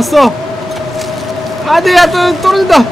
왔어 아대야 또 떨어진다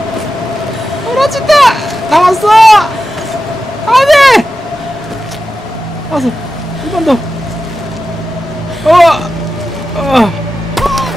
떨어진다 나왔어 아대 왔어 한번 더 어! 어!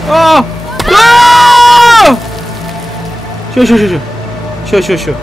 어! 아! 쉬어 쉬어 쉬어 쉬어 쉬어 쉬어 쉬어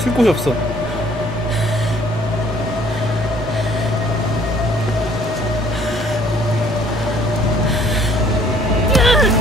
쉴 곳이 없어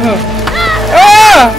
아!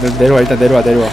내, 내려와 일단 내려와 내려와.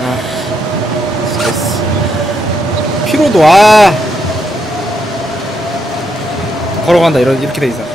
아 피로도 아! 걸어간다 이런 이렇게 돼 있어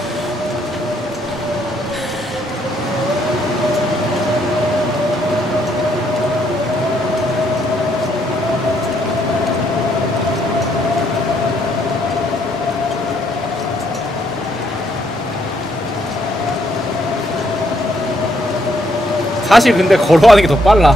사실 근데 걸어가는 게 더 빨라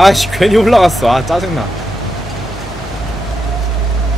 아씨 괜히 올라갔어. 아 짜증나.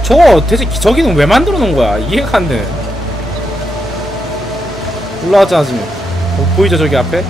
저거 대체 기- 저기는 왜 만들어 놓은 거야? 이해가 안돼. 올라왔잖아 지금 어, 보이죠 저기 앞에?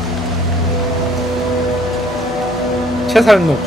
채살록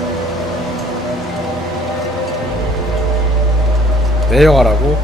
내려가라고.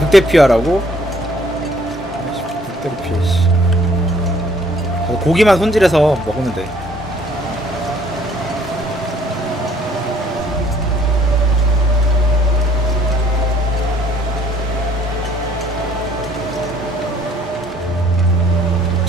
늑대 피하라고. 늑대를 피해 씨. 어, 고기만 손질해서 먹으면 돼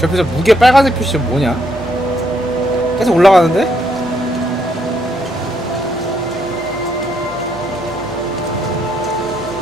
옆에서 무게 빨간색 표시 뭐냐? 계속 올라가는데?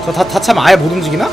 저 다, 다 참 아예 못 움직이나?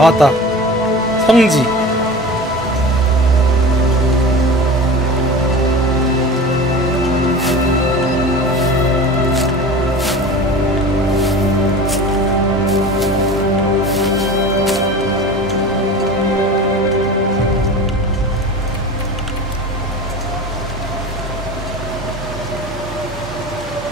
다 왔다. 성지.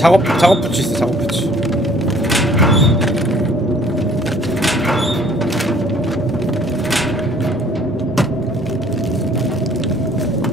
작업 작업 부츠 있어 작업 부츠.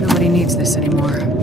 Nobody needs this anymore.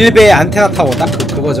밀배 안테나 타워 딱 그, 그거죠.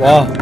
와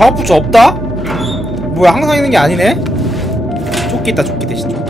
작업 부츠 없다? 뭐야 항상 있는 게 아니네? 조끼 있다 조끼 대신 조끼.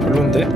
별론데?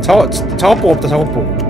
작업 작업복 없다 작업복.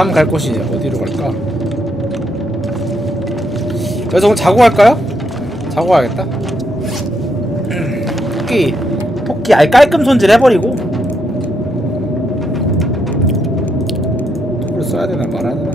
다음 갈 곳이 어디로 갈까? 그래서 오늘 자고 갈까요? 자고 가야겠다. 토끼, 토끼 아예 깔끔 손질 해버리고. 토끼를 써야 되나 말아야 되나?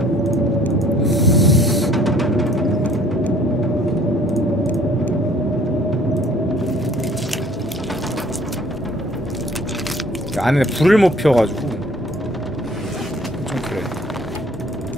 그 안에 불을 못 피워가지고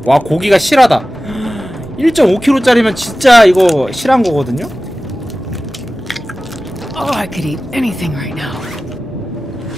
와 고기가 실하다. 1.5kg짜리면 진짜 이거 실한 거거든요. Oh.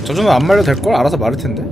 저 정도 안 말려도 될걸 알아서 마를 텐데.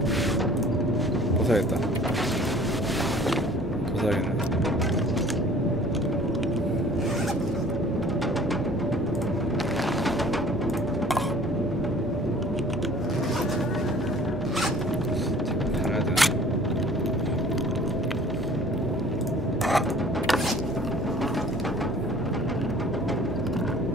벗어야겠다. 벗어야겠네.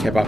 개밥.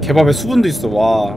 개밥에 수분도 있어. 와.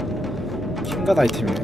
킹갓 아이템이네.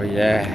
오예.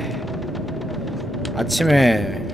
아침에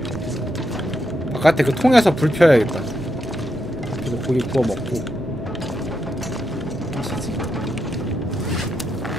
바깥에 그 통에서 불 펴야겠다. 그래서 고기 구워 먹고.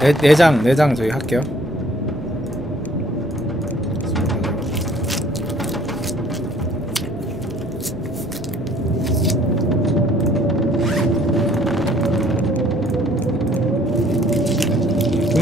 내, 내장 내장 저희 할게요.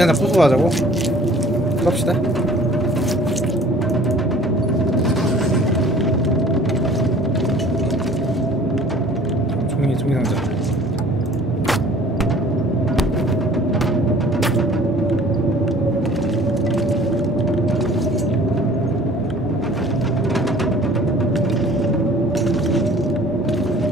고민 하나 부수고 가자고. 갑시다.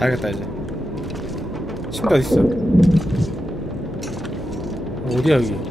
자야겠다 이제. 침대 어딨어? 어디야 여기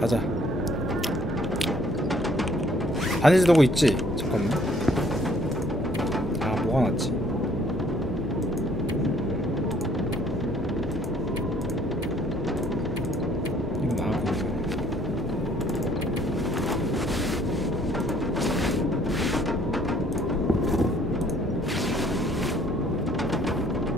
가자 바니즈 도구 있지? 잠깐만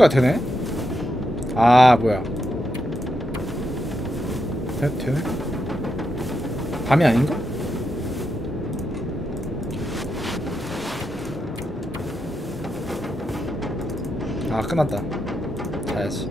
수리가 되네? 아 뭐야 되, 되네? 밤이 아닌가? 아 끝났다 자야지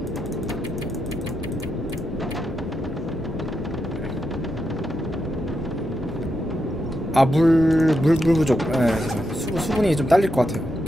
아 물 물 물 부족 예, 수, 수분이 좀 딸릴 것 같아요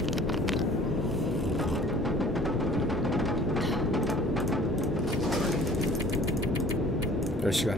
몇 시간.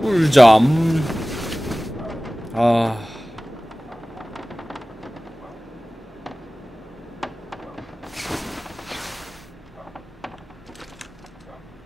꿀잠. 아.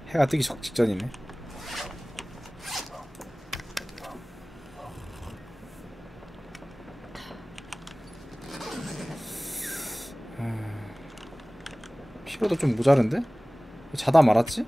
해가 뜨기 적 직전이네. 아, 피로도 좀 모자른데? 자다 말았지?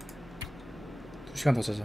두 시간 더 자자.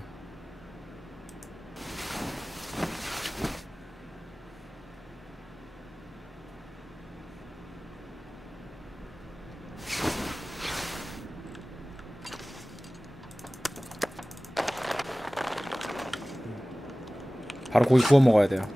바로 고기 구워 먹어야 돼요.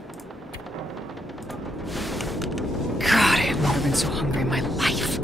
God, I've never been so hungry in my life.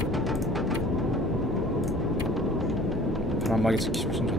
바람막이 지키시면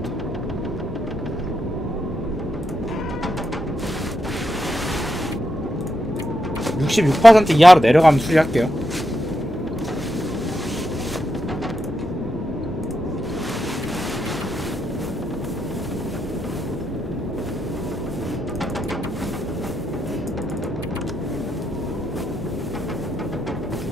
(66% 이하로 내려가면 수리할게요).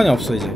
천이 없어 이제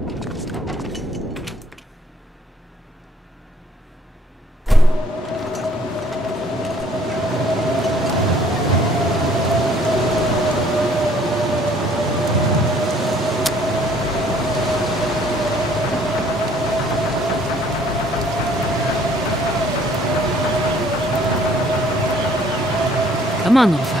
我慢なの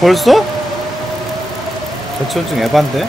벌써? 저체온증 에반데?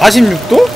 (46도)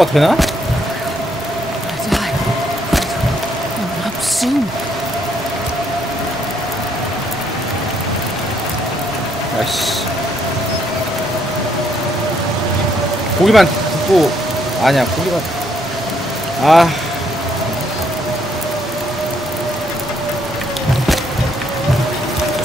온도가 되나? 야씨. 고기만 굽고 아니야 고기만. 아.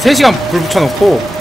3시간 불 붙여놓고.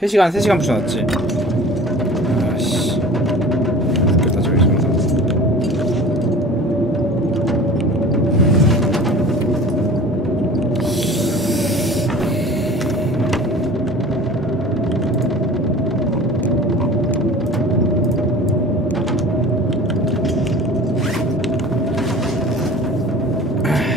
3시간 3시간 붙여놨지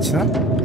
起来。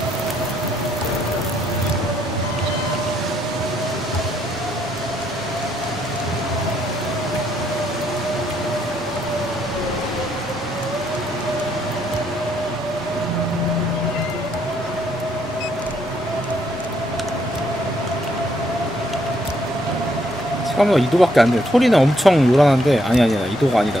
잠깐만 2도밖에 안 돼. 소리는 엄청 요란한데 아니 아니야 2도가 아니다.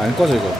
안 꺼져 이거.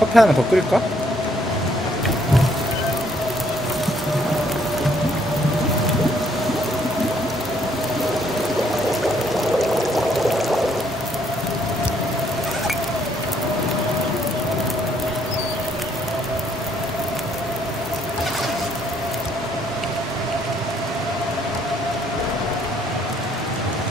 커피 하나 더 끓일까?